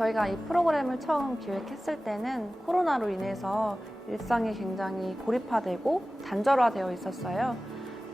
저희가 이 프로그램을 처음 기획했을 때는 코로나로 인해서 일상이 굉장히 고립화되고 단절화되어 있었어요.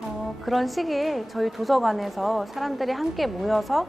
어, 그런 시기에 저희 도서관에서 사람들이 함께 모여서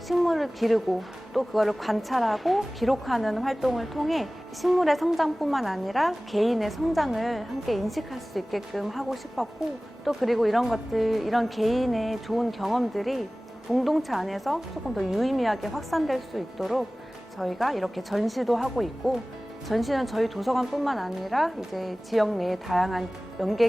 식물을 기르고 또 그거를 관찰하고 기록하는 활동을 통해 식물의 성장뿐만 아니라 개인의 성장을 함께 인식할 수 있게끔 하고 싶었고 또 그리고 이런 것들 이런 개인의 좋은 경험들이 공동체 안에서 조금 더 유의미하게 확산될 수 있도록 저희가 이렇게 전시도 하고 있고 전시는 저희 도서관뿐만 아니라 이제 지역 내의 다양한 연계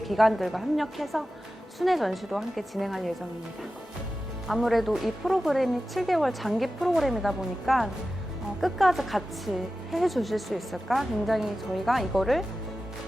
기관들과 협력해서 순회 전시도 함께 진행할 예정입니다. 아무래도 이 프로그램이 7개월 장기 프로그램이다 보니까 어, 끝까지 같이 해 주실 수 있을까? 굉장히 저희가 이거를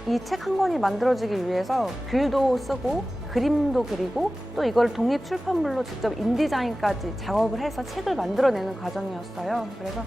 이 책 한 권이 만들어지기 위해서 글도 쓰고 그림도 그리고 또 이걸 독립 출판물로 직접 인디자인까지 작업을 해서 책을 만들어내는 과정이었어요. 그래서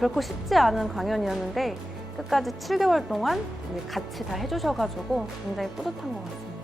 결코 쉽지 않은 강연이었는데 끝까지 7개월 동안 같이 다 해주셔가지고 굉장히 뿌듯한 것 같습니다.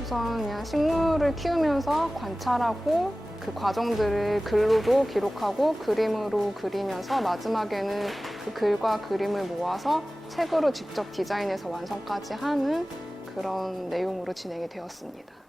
우선 그냥 식물을 키우면서 관찰하고 그 과정들을 글로도 기록하고 그림으로 그리면서 마지막에는 그 글과 그림을 모아서 책으로 직접 디자인해서 완성까지 하는 그런 내용으로 진행이 되었습니다.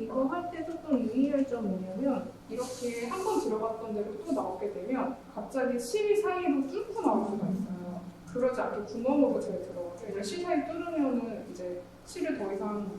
이거 할때 조금 유의할 점이 뭐냐면 이렇게 한 번 들어갔던 대로 또 나오게 되면 갑자기 실 사이로 뚫고 나올 수가 있어요. 그러지 않게 구멍으로 잘 들어가서 이제 실 사이 뚫으면은 이제 실을 더 이상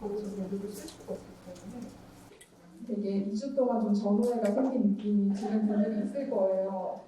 거기서 재료를 쓸 수가 없기 때문에 되게 2주 동안 좀 전후회가 생긴 느낌이 드는 분들이 있을 거예요.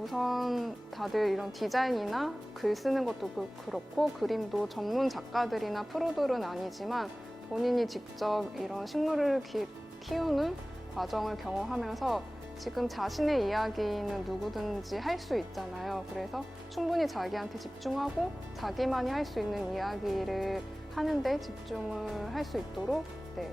우선 다들 이런 디자인이나 글 쓰는 것도 그- 그렇고 그림도 전문 작가들이나 프로들은 아니지만 본인이 직접 이런 식물을 기- 키우는 과정을 경험하면서 지금 자신의 이야기는 누구든지 할 수 있잖아요. 그래서 충분히 자기한테 집중하고 자기만이 할 수 있는 이야기를 하는데 집중을 할 수 있도록 네,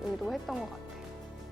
의도했던 것 같아요.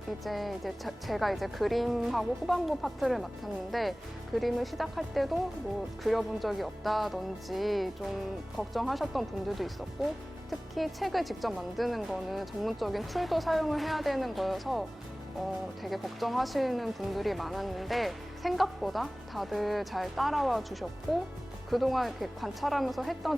이제 이제 제- 제가 이제 그림하고 후반부 파트를 맡았는데 그림을 시작할 때도 뭐 그려본 적이 없다든지 좀 걱정하셨던 분들도 있었고 특히 책을 직접 만드는 거는 전문적인 툴도 사용을 해야 되는 거여서 어, 되게 걱정하시는 분들이 많았는데 생각보다 다들 잘 따라와 주셨고 그동안 이렇게 관찰하면서 했던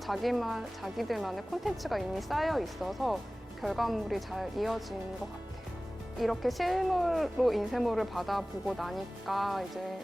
자기만 자기들만의 콘텐츠가 이미 쌓여 있어서 결과물이 잘 이어진 것 같아요. 이렇게 실물로 인쇄물을 받아보고 나니까 이제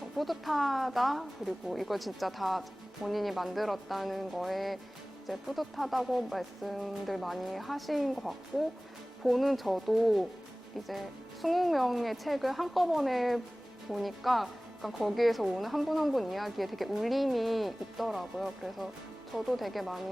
어, 뿌듯하다 그리고 이걸 진짜 다 본인이 만들었다는 거에 이제 뿌듯하다고 말씀들 많이 하신 것 같고 보는 저도 이제 20명의 책을 한꺼번에 보니까 약간 거기에서 오는 한 분 한 분 이야기에 되게 울림이 있더라고요. 그래서 저도 되게 많이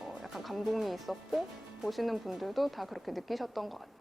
어, 약간 감동이 있었고 보시는 분들도 다 그렇게 느끼셨던 것 같아요.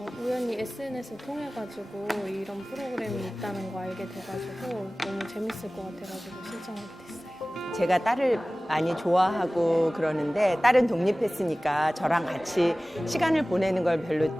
어, 우연히 SNS를 통해 가지고 이런 프로그램이 있다는 거 알게 돼가지고 너무 재밌을 것 같아가지고 신청하게 됐어요. 제가 딸을 많이 좋아하고 그러는데 딸은 독립했으니까 저랑 같이 시간을 보내는 걸 별로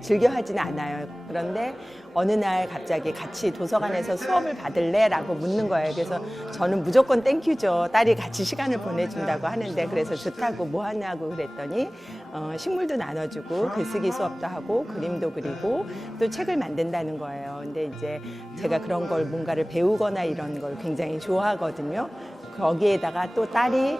즐겨 하지는 않아요. 그런데 어느 날 갑자기 같이 도서관에서 수업을 받을래? 라고 묻는 거예요. 그래서 저는 무조건 땡큐죠. 딸이 같이 시간을 보내준다고 하는데 그래서 좋다고 뭐 하냐고 그랬더니 어, 식물도 나눠주고 글쓰기 수업도 하고 그림도 그리고 또 책을 만든다는 거예요. 근데 이제 제가 그런 걸 뭔가를 배우거나 이런 걸 굉장히 좋아하거든요. 거기에다가 또 딸이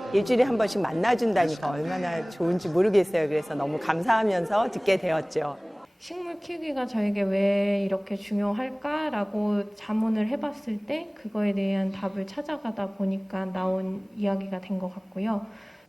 일주일에 한 번씩 만나준다니까 얼마나 좋은지 모르겠어요. 그래서 너무 감사하면서 듣게 되었죠. 식물 키우기가 저에게 왜 이렇게 중요할까라고 자문을 해봤을 때 그거에 대한 답을 찾아가다 보니까 나온 이야기가 된 것 같고요.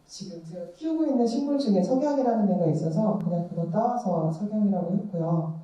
지금 제가 키우고 있는 식물 중에 석양이라는 애가 있어서 그냥 그거 따와서 석양이라고 했고요.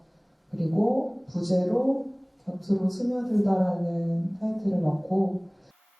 그리고 부제로 곁으로 스며들다라는 타이틀을 넣고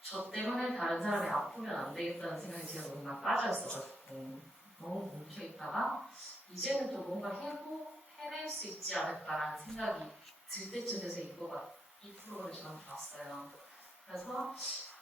저 때문에 다른 사람이 아프면 안 되겠다는 생각이 제가 나 빠져있어가지고 너무 멈춰있다가 이제는 또 뭔가 해보, 해낼 수 있지 않을까라는 생각이 들 때쯤 돼서 이거가 이 프로그램을 저는 봤어요. 그래서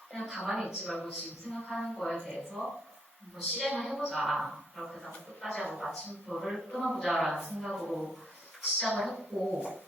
그냥 가만히 있지 말고 지금 생각하는 거에 대해서 한번 실행을 해보자. 그렇게 해서 끝까지 하고 마침표를 끊어보자라는 생각으로 시작을 했고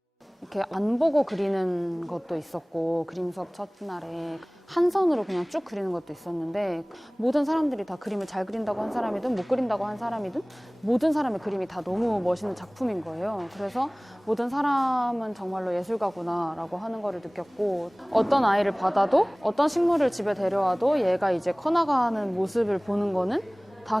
이렇게 안 보고 그리는 것도 있었고 그림 수업 첫날에 한 선으로 그냥 쭉 그리는 것도 있었는데 모든 사람들이 다 그림을 잘 그린다고 한 사람이든 못 그린다고 한 사람이든 모든 사람의 그림이 다 너무 멋있는 작품인 거예요. 그래서 모든 사람은 정말로 예술가구나라고 하는 거를 느꼈고 어떤 아이를 받아도 어떤 식물을 집에 데려와도 얘가 이제 커나가는 모습을 보는 거는 다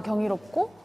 경이롭고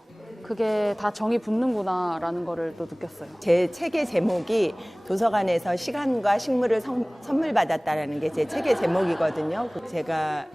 그게 다 정이 붙는구나라는 거를 또 느꼈어요. 제 책의 제목이 도서관에서 시간과 식물을 선, 선물 받았다라는 게 제 책의 제목이거든요. 그 제가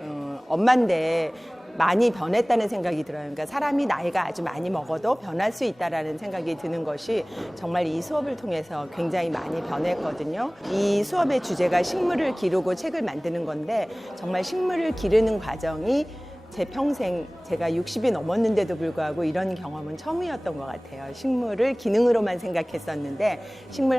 어, 엄마인데 많이 변했다는 생각이 들어요. 그러니까 사람이 나이가 아주 많이 먹어도 변할 수 있다라는 생각이 드는 것이 정말 이 수업을 통해서 굉장히 많이 변했거든요. 이 수업의 주제가 식물을 기르고 책을 만드는 건데 정말 식물을 기르는 과정이 제 평생 제가 60이 넘었는데도 불구하고 이런 경험은 처음이었던 것 같아요. 식물을 기능으로만 생각했었는데 식물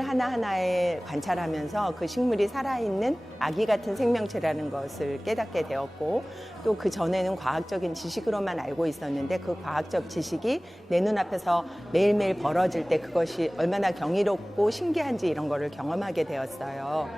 하나하나에 관찰하면서 그 식물이 살아있는 아기 같은 생명체라는 것을 깨닫게 되었고 또 그 전에는 과학적인 지식으로만 알고 있었는데 그 과학적 지식이 내 눈앞에서 매일매일 벌어질 때 그것이 얼마나 경이롭고 신기한지 이런 거를 경험하게 되었어요.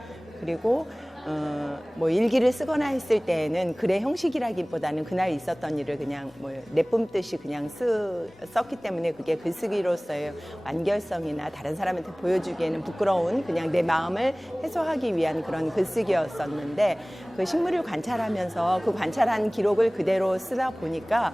그리고 어, 뭐 일기를 쓰거나 했을 때에는 글의 형식이라기보다는 그날 있었던 일을 그냥 뭐 내뿜듯이 그냥 쓰, 썼기 때문에 그게 글쓰기로서의 완결성이나 다른 사람한테 보여주기에는 부끄러운 그냥 내 마음을 해소하기 위한 그런 글쓰기였었는데 그 식물을 관찰하면서 그 관찰한 기록을 그대로 쓰다 보니까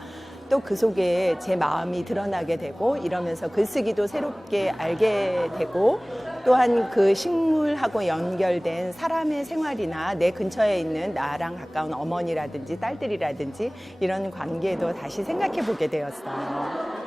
또 그 속에 제 마음이 드러나게 되고 이러면서 글쓰기도 새롭게 알게 되고 또한 그 식물하고 연결된 사람의 생활이나 내 근처에 있는 나랑 가까운 어머니라든지 딸들이라든지 이런 관계도 다시 생각해 보게 되었어요.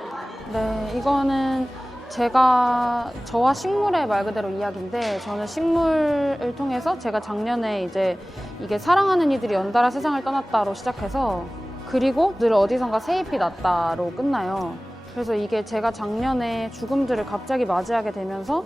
네, 이거는 제가 저와 식물의 말 그대로 이야기인데 저는 식물을 통해서 제가 작년에 이제 이게 사랑하는 이들이 연달아 세상을 떠났다로 시작해서 그리고 늘 어디선가 새잎이 났다로 끝나요. 그래서 이게 제가 작년에 죽음들을 갑자기 맞이하게 되면서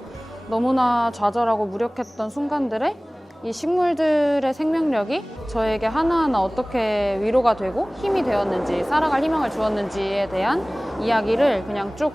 너무나 좌절하고 무력했던 순간들에 이 식물들의 생명력이 저에게 하나하나 어떻게 위로가 되고 힘이 되었는지 살아갈 희망을 주었는지에 대한 이야기를 그냥 쭉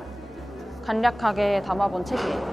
간략하게 담아본 책이에요.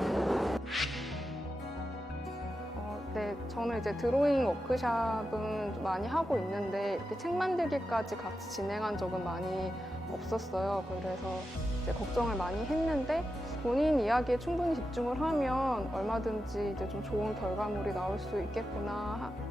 이제 드로잉 워크샵은 좀 많이 하고 있는데 이렇게 책 만들기까지 같이 진행한 적은 많이 없었어요. 그래서 이제 걱정을 많이 했는데 본인 이야기에 충분히 집중을 하면 얼마든지 이제 좀 좋은 결과물이 나올 수 있겠구나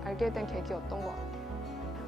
하- 알게 된 계기였던 것 같아요.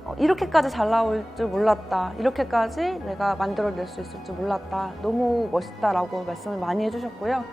어, 이렇게까지 잘 나올 줄 몰랐다. 이렇게까지 내가 만들어낼 수 있을 줄 몰랐다. 너무 멋있다라고 말씀을 많이 해주셨고요.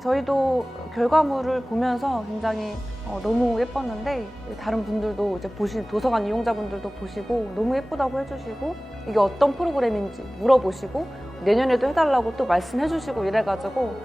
저희도 결과물을 보면서 굉장히 어, 너무 예뻤는데 다른 분들도 이제 보시 도서관 이용자분들도 보시고 너무 예쁘다고 해주시고 이게 어떤 프로그램인지 물어보시고 내년에도 해달라고 또 말씀해주시고 이래가지고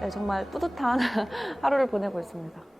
네, 정말 뿌듯한 하루를 보내고 있습니다.